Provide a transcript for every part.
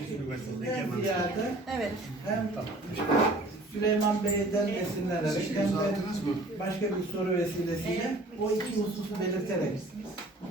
Üniversitede ziyade Evet. hem Süleyman Bey'den esinlenerek hem de başka bir soru vesilesiyle o iki hususu belirterek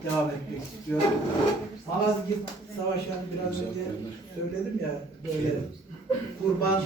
devam etmek istiyorum. Malazgirt Savaşı'nı biraz önce söyledim ya böyle kurban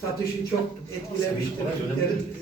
satışı çok etkilemiştir. Türklerin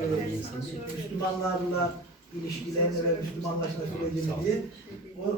e, Müslümanlarla ilişkilerini ve Müslümanlaşma sürecini diye.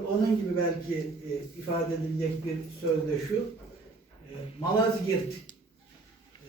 Onun gibi belki e, ifade edilecek bir söz de şu. E, Malazgirt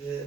e,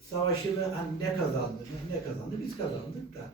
savaşını hani ne kazandı? Ne, ne kazandı? Biz kazandık da.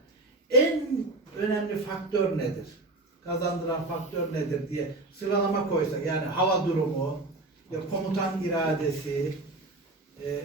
En önemli faktör nedir? Kazandıran faktör nedir diye sıralama koysak yani hava durumu, ya komutan iradesi, e,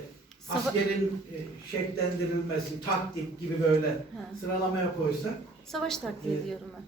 Askerin e, şeklendirilmesi, taktik gibi böyle Ha. sıralamaya koysak Savaş taktiği Evet. diyorum ben.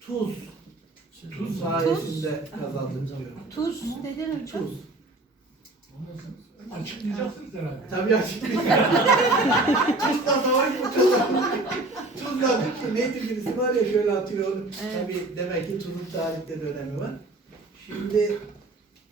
tuz, tuz sayesinde kazandık diyorum. Tuz neden hocam? Tuz. Açıklayacaksınız herhalde. Tabii açıklayacağım. Tuzla savaş mı kazandık? Tuzla ki neydi birisi var ya şöyle atıyor. Evet. Tabii demek ki tuzun tarihte de önemi var. Şimdi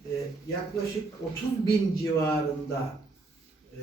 e, yaklaşık 30 bin civarında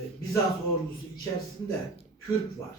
e, Bizans ordusu içerisinde Türk var.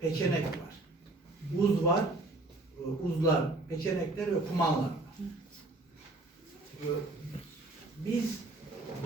Peçenek var. Uz var. e, Uzlar, peçenekler ve kumanlar var. E, Biz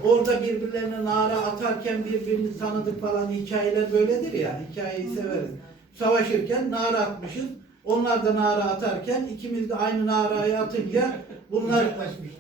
orada birbirlerine nara atarken birbirini tanıdık falan hikayeler böyledir ya. Hikayeyi severiz. Savaşırken nara atmışız. Onlar da nara atarken ikimiz de aynı narayı atınca bunlar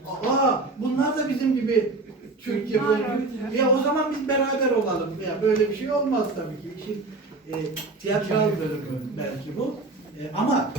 aa bunlar da bizim gibi Türkiye gibi. Ya o zaman biz beraber olalım. Ya böyle bir şey olmaz tabii ki. İşin e, tiyatral bölümü belki bu. E, ama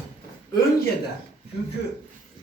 önceden çünkü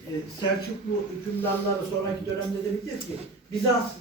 e, Selçuklu hükümdarları sonraki dönemde de bileceğiz ki Bizans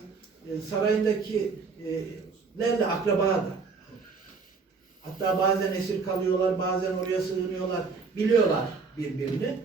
e, sarayındaki e, lerle akrabadır. Hatta bazen esir kalıyorlar, bazen oraya sığınıyorlar, biliyorlar birbirini.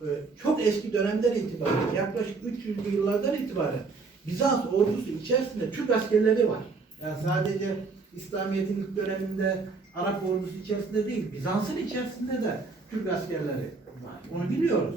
E, çok eski dönemden itibaren, yaklaşık 300'lü yıllardan itibaren Bizans ordusu içerisinde Türk askerleri var. Yani sadece İslamiyet'in ilk döneminde Arap ordusu içerisinde değil, Bizans'ın içerisinde de Türk askerleri var. Onu biliyoruz.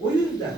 O yüzden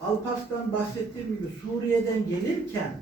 Alparslan bahsettiğim gibi Suriye'den gelirken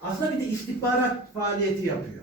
aslında bir de istihbarat faaliyeti yapıyor.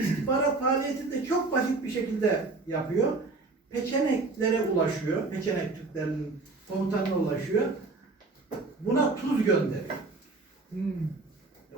İstihbarat faaliyetini de çok basit bir şekilde yapıyor. Peçeneklere ulaşıyor. Peçenek Türklerinin komutanına ulaşıyor. Buna tuz gönderiyor.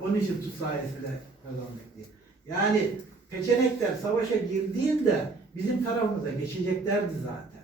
Onun için tuz sayesinde kazandık diye. Yani peçenekler savaşa girdiğinde bizim tarafımıza geçeceklerdi zaten.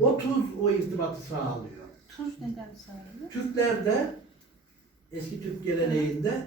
O tuz o irtibatı sağlıyor. Tuz neden sağlıyor? Türklerde eski Türk geleneğinde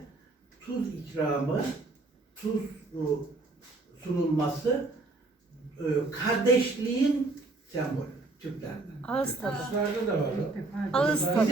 tuz ikramı, tuz e, sunulması e, kardeşliğin sembolü Türklerde. Ağız tadı. Ruslarda da var. o. Ağız tadı.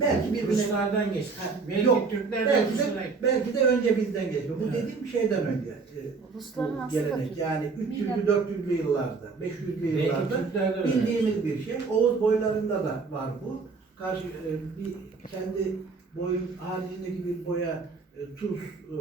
Belki birbirine Ruslardan geçti. Ha, Belki yok, Türklerden belki Ruslara de, belki de önce bizden geçiyor. Bu dediğim şeyden önce. e, Rusların bu aslında gelenek yani 300'lü Milat. 400'lü yıllarda, 500'lü Belki yıllarda Türklerden öyle. bildiğimiz bir şey. Oğuz boylarında da var bu. Karşı e, bir kendi boyun haricindeki bir boya e, tuz e,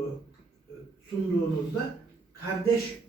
e, sunduğunuzda kardeşlik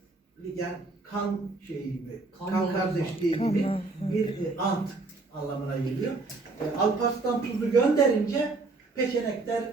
yani kan şeyi gibi, kan, Kan kardeşliği gibi bir e, ant anlamına geliyor. E, Alparslan tuzu gönderince peçenekler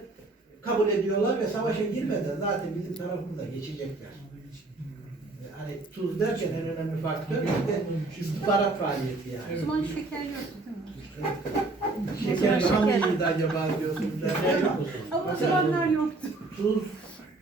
kabul ediyorlar ve savaşa girmeden zaten bizim tarafımıza geçecekler. E, Hani tuz derken en önemli faktör işte istihbarat faaliyeti O yani. zaman şeker yoktu değil mi? Şeker Şeker. hangisiydi acaba diyorsunuz ama Ama o zamanlar yoktu. tuz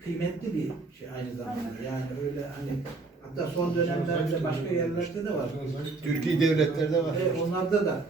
kıymetli bir şey aynı zamanda. Yani öyle hani hatta son dönemlerde başka yerlerde de var. Türkiye devletlerde var. Ve onlarda da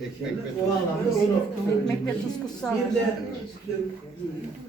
Ekmek ve o anlamda onu Ekmek ve tuz kutsal. Bir de işte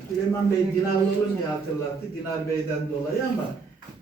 Süleyman Bey Dinarlı olunca hatırlattı. Dinar Bey'den dolayı ama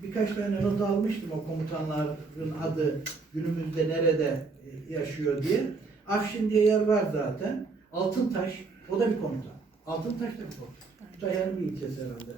birkaç tane not almıştım o komutanların adı günümüzde nerede e, yaşıyor diye. Afşin diye yer var zaten. Altıntaş, o da bir komutan. Altıntaş da bir komutan. Kütahya'nın bir ilçesi herhalde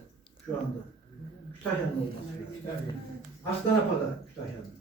şu anda. Kütahya'nın olması lazım. Aslanapa'da Kütahya'nın.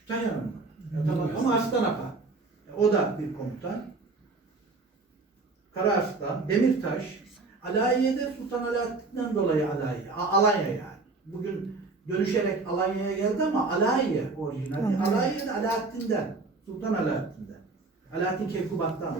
Kütahya'nın mı? Ya tamam ama Aslanapa. O da bir komutan. Karaaslan, Demirtaş, Alayiye'de Sultan Alaaddin'den dolayı Alayiye, Alanya yani. Bugün dönüşerek Alanya'ya geldi ama Alayiye orijinali. Alayiye de Alaaddin'den, Sultan Alaaddin'den. Alaaddin Keykubat'tan.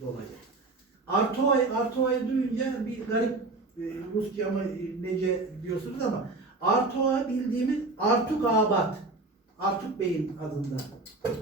dolayı. Artoay, Artoay duyunca bir garip e, Rusça mı e, nece diyorsunuz ama Artoay bildiğimiz Artuk Abat. Artuk Bey'in adında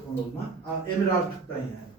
konulma. Emir Artuk'tan yani.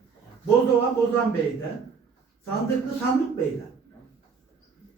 Bozova Bozan Bey'den. Sandıklı Sandık Bey'den.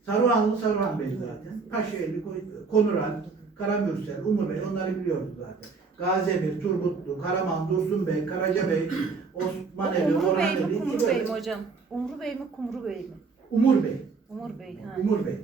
Saruhanlı Saruhan Bey zaten. Ko- Konuran, Karamürsel, Umu Bey onları biliyoruz zaten. Gazemir, Turgutlu, Karaman, Dursun Bey, Karaca Bey, Osmaneli, Umru Bey mi, Orhaneli, Kumru böyle- Bey mi hocam? Umru Bey mi, Kumru Bey mi? Umur Bey, Umur Bey. Ha. Umur Bey.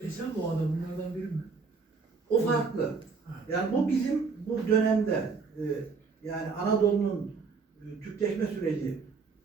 E sen bu adam bunlardan biri mi? O farklı. Yani bu bizim bu dönemde e, yani Anadolu'nun e, Türkleşme süreci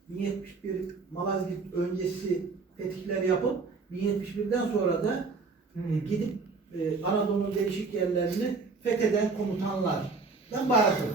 1071 Malazgirt öncesi fetihler yapıp 1071'den sonra da e, gidip e, Anadolu'nun değişik yerlerini fetheden komutanlardan bazıları.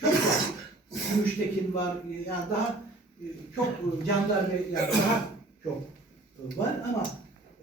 Çok var. Gümüştekin var. Yani daha e, çok jandarma yani daha çok var ama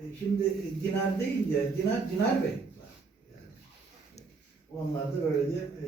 e, şimdi e, Dinar deyince Dinar Dinar Bey var. Yani, onlar da böylece e,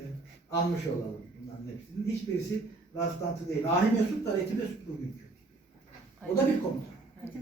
anmış olalım bunların hepsinin. Hiçbirisi rastlantı değil. Ahi Mesut da Eti Mesut bugünkü. O da bir komutan.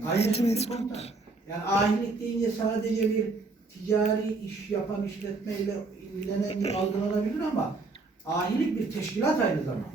Ahi Mesut bir komutan. Yani ahilik deyince sadece bir ticari iş yapan işletmeyle ilgilenen algılanabilir ama ahilik bir teşkilat aynı zamanda.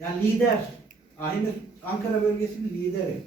Yani lider. Ahi Mesut Ankara bölgesinin lideri.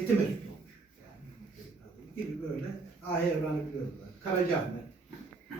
Eti Mesut olmuş. Yani gibi böyle Ahi Evran'ı biliyorlar. Karacaahmet,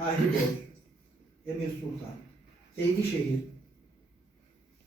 Ahi Boz, Emir Sultan, Seydişehir,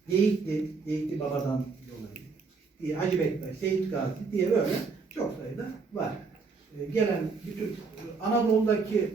Geyikli, Geyikli babadan dolayı, diye Hacı Bektaş, Seyit Gazi diye böyle çok sayıda var. Ee, Gelen bütün Anadolu'daki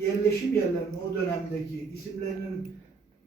yerleşim yerlerinin o dönemdeki isimlerinin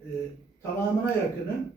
e, tamamına yakını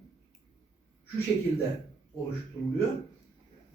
şu şekilde oluşturuluyor.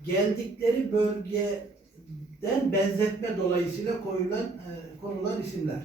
Geldikleri bölgeden benzetme dolayısıyla koyulan e, konulan isimler.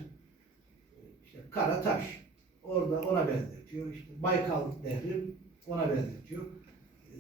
İşte Karataş orada ona benzetiyor. İşte Baykal Nehri ona benzetiyor.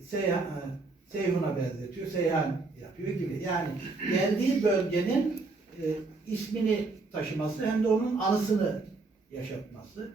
Seyhan, e, Seyhun'a benzetiyor. Seyhan yapıyor gibi. Yani geldiği bölgenin e, ismini taşıması hem de onun anısını yaşatması.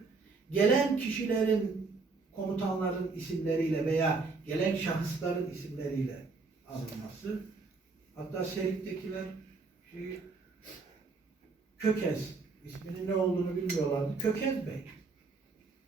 Gelen kişilerin komutanların isimleriyle veya gelen şahısların isimleriyle anılması. Hatta Serik'tekiler şey, Kökez isminin ne olduğunu bilmiyorlardı. Kökez Bey.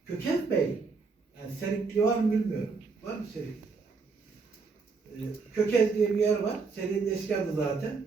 Kökez Bey. Yani Serikli var mı bilmiyorum. Var mı Serikli? Ee, Kökez diye bir yer var. Serikli eski adı zaten.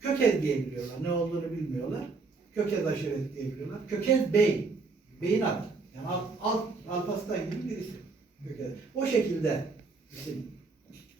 Kökez diye biliyorlar. Ne olduğunu bilmiyorlar. Kökez aşiret diye biliyorlar. Kökez Bey. Bey'in adı. Yani alt, alt Alparslan gibi bir isim. Kökez. O şekilde isim.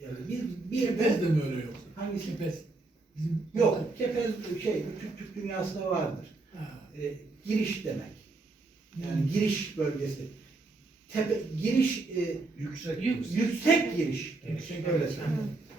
Yani bir, bir Kepez de mi öyle yoksa? hangisi? Kepez. Bizim Yok. Kepez şey, Türk, Türk dünyasında vardır. Ha. E, giriş demek. Yani Hmm. giriş bölgesi. Tepe, giriş, e, Yüksek. yüksek giriş. Yüksek Öyle.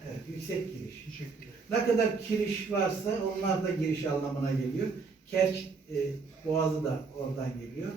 Evet, yüksek giriş. Teşekkürler. Ne kadar kiriş varsa onlar da giriş anlamına geliyor. Kerç e, boğazı da oradan geliyor.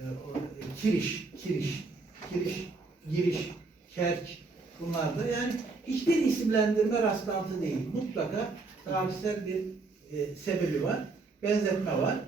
E, o, e, kiriş, kiriş, kiriş, giriş, kerç bunlar da yani hiçbir isimlendirme rastlantı değil. Mutlaka tarihsel bir e, sebebi var, benzetme var.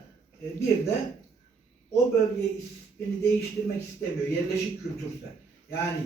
E, bir de o bölge ismini değiştirmek istemiyor. Yerleşik kültürse. Yani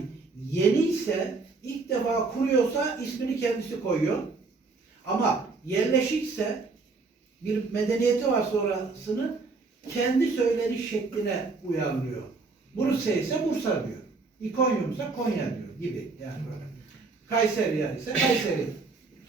yeni ise ilk defa kuruyorsa ismini kendisi koyuyor. Ama yerleşikse bir medeniyeti var sonrasını kendi söyleniş şekline uyarlıyor. Bursa ise Bursa diyor. İkonyumsa Konya diyor gibi yani böyle. Kayseri yer ise Kayseri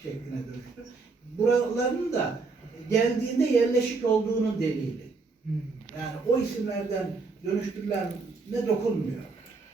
şekline dönüştü. Buraların da geldiğinde yerleşik olduğunun delili. Hmm. Yani o isimlerden dönüştürülen ne dokunmuyor.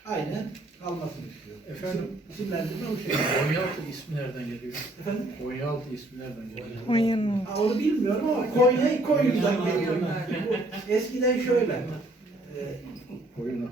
Aynen kalmasını istiyor. Efendim? İsim, isimlendirme o şey. Konyaaltı ismi nereden geliyor? Efendim? Konyaaltı ismi nereden geliyor? Konya'nın. Ha, onu bilmiyorum ama Konya Konya'dan geliyor. Bu Eskiden şöyle. e, Koyuna.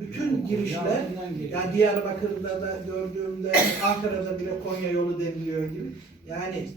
Bütün girişler yani Diyarbakır'da da gördüğümde Ankara'da bile Konya yolu deniliyor gibi. Yani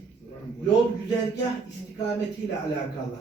yol güzergah istikametiyle alakalı.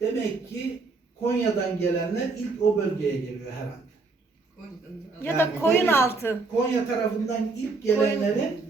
Demek ki Konya'dan gelenler ilk o bölgeye geliyor herhalde. Ya Yani da koyun altı. Konya tarafından ilk gelenlerin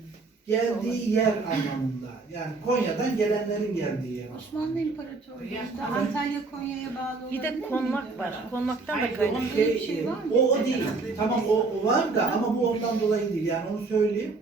geldiği yer anlamında. Yani Konya'dan gelenlerin geldiği yer. Osmanlı İmparatorluğu'nda Antalya Konya'ya bağlı Bir de olabilir konmak miydi var. Konmaktan da kaynaklı. öyle bir şey var mı? o, o değil. Tamam o, o var da ama bu ondan dolayı değil. Yani onu söyleyeyim.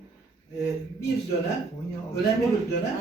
Ee, bir dönem, önemli bir dönem.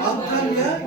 Antalya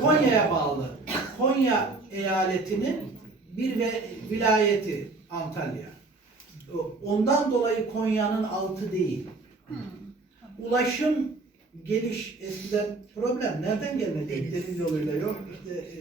Konya'ya bağlı. Konya eyaletinin bir ve vilayeti Antalya. Ondan dolayı Konya'nın altı değil. Ulaşım geliş eskiden problem. Nereden gelecek? Deniz yoluyla yok. İşte e,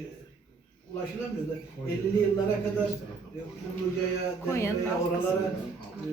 ulaşılamıyor da 50'li yıllara kadar e, Kumluca'ya, alt oralara e,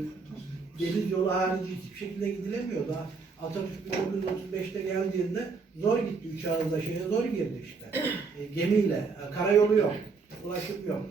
deniz yolu harici hiçbir şekilde gidilemiyor. Daha Atatürk 1935'te geldiğinde zor gitti üç ağızda şeye zor girdi işte. E, gemiyle, karayolu yok, ulaşım yok.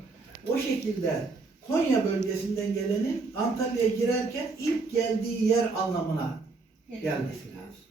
O şekilde Konya bölgesinden gelenin Antalya'ya girerken ilk geldiği yer anlamına gelmesi lazım.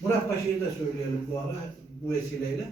Murat Paşa'yı da söyleyelim bu ara bu vesileyle.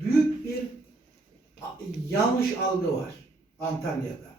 Büyük bir yanlış algı var Antalya'da.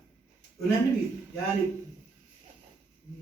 Önemli bir yani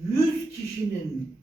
100 kişinin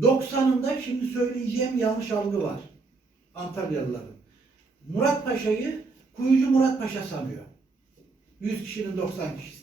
90'ında şimdi söyleyeceğim yanlış algı var Antalyalıların. Murat Paşa'yı Kuyucu Murat Paşa sanıyor. 100 kişinin 90 kişisi.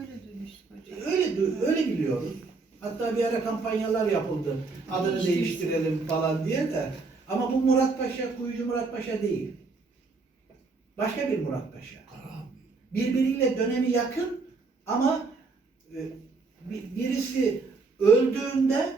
Öyle duymuştuk hocam. Öyle öyle biliyoruz. Hatta bir ara kampanyalar yapıldı. Adını değiştirelim falan diye de. Ama bu Murat Paşa, Kuyucu Murat Paşa değil. Başka bir Murat Paşa. Birbiriyle dönemi yakın ama e, bir- birisi öldüğünde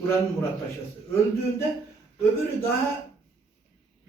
buranın Murat Paşa'sı öldüğünde öbürü daha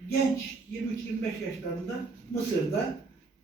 genç 23-25 yaşlarında Mısır'da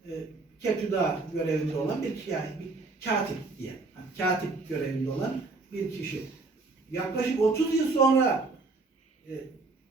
e, Ketüda görevinde olan bir yani bir katip diye. Yani katip görevinde olan bir kişi. Yaklaşık 30 yıl sonra e,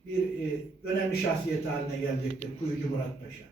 bir e, önemli şahsiyet haline gelecektir Kuyucu Murat Paşa.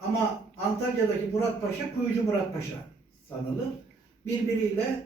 Ama Antalya'daki Murat Paşa Kuyucu Murat Paşa sanılır. Birbiriyle